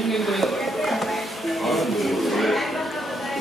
人間とだ。あるんだ。けどそ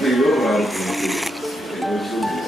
れで用があると思って美味しそ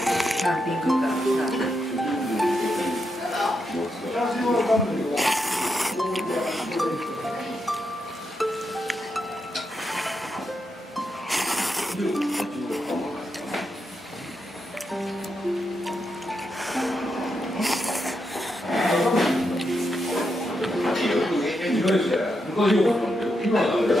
昔よかったんだよ今はなんかね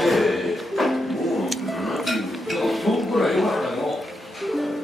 もう70でもそんくらい良かったよ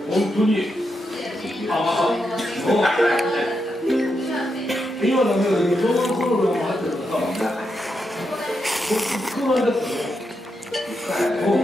本当にああもう今だけだけどその頃のもあってたさこっちの間だったのもう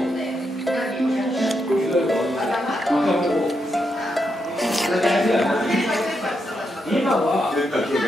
今は出たそうだ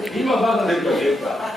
出た今バカで出た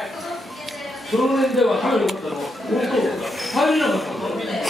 その年代は入るかったの本当入れなかったんだよ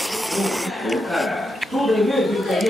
そうだよね。絶対ね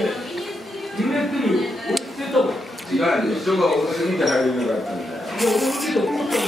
揺れてるよ俺知ってたもん違うね人が多すぎて入れなかったんだよい。や俺のけど思ったんだよ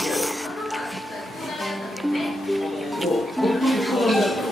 もう本当にそうなんだったの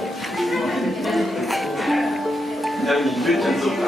何出ちゃそうか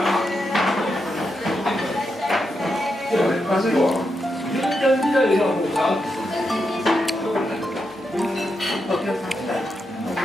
あそうゆうちゃん時代はもうさ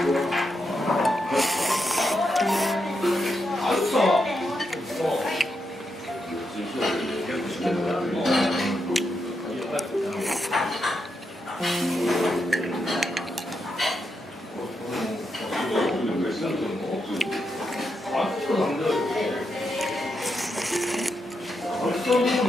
あるさ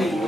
もう。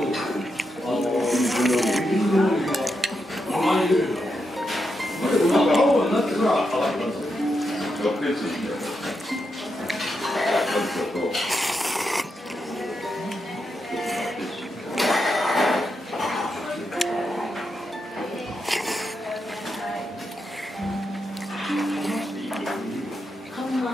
prison.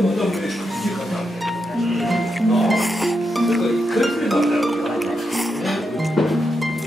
これでまたね、口かな。あ、だから一回くらいなんだよ。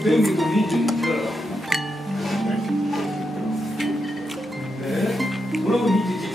全部と21から。ね、これも21って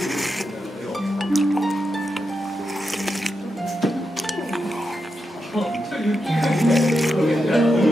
言うんだよ。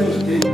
Deus.